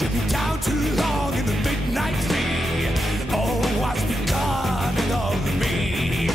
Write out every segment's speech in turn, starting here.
You've been down too long in the midnight sea. Oh, what's becoming of me?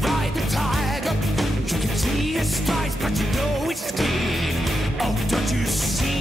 Ride the tiger. You can see his stripes, but you know it's clean. Oh, don't you see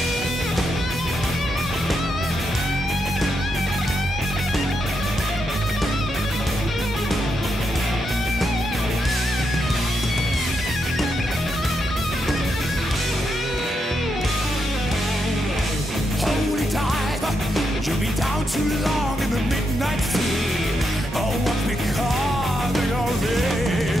you've been down too long in the midnight sea. Oh, what's becoming of it?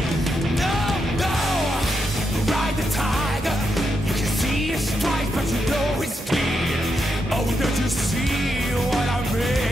No, no, ride the tiger. You can see his stripes, but you know he's clean. Oh, don't you see what I mean?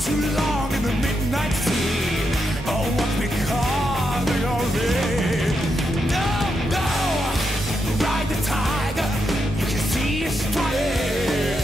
too long in the midnight sea. Oh, what become of me? No, no, ride the tiger. You can see it's strike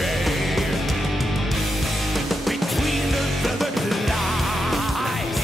between the velvet lies.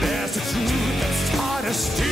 There's a truth that's hard to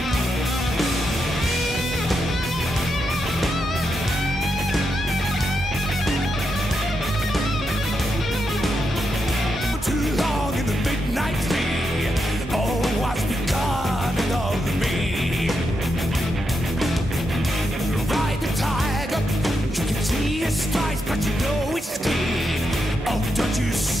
you